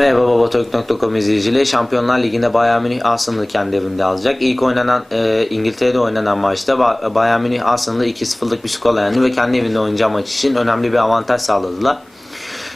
Merhaba babatok.com izleyicileri. Şampiyonlar Ligi'nde Bayern Münih Arsenal'ı kendi evinde alacak. İlk oynanan e, İngiltere'de oynanan maçta Ba- Bayern Münih Arsenal'ı 2-0'lık bir skorla yendi ve kendi evinde oynayacağı maç için önemli bir avantaj sağladılar.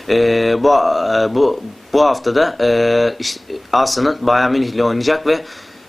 E, bu e, bu bu haftada e, işte, Arsenal Bayern Münih ile oynayacak ve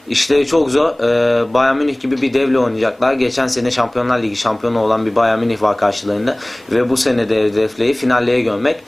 işleri çok zor. E, Bayern Münih gibi bir devle oynayacaklar. Geçen sene Şampiyonlar Ligi şampiyonu olan bir Bayern Münih var karşılarında ve bu sene de hedefleyi finallere görmek.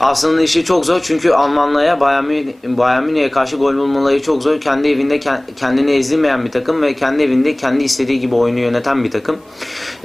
Aslında işi çok zor çünkü Almanlara Bayern, Münih, Münih'e karşı gol bulmaları çok zor. Kendi evinde ken- kendini ezilmeyen bir takım ve kendi evinde kendi istediği gibi oyunu yöneten bir takım.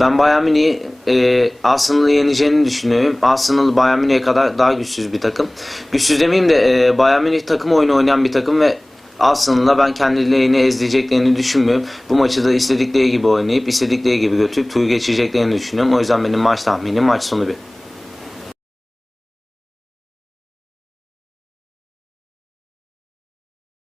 Ben Bayern Münih'i e, Arsenal'ı yeneceğini düşünüyorum. Arsenal Bayern Münih'e kadar daha güçsüz bir takım. Güçsüz demeyeyim de e, Bayern Münih takım oyunu oynayan bir takım ve Arsenal'la ben kendilerini ezleyeceklerini düşünmüyorum. Bu maçı da istedikleri gibi oynayıp istedikleri gibi götürüp turu geçeceklerini düşünüyorum. O yüzden benim maç tahminim maç sonu bir.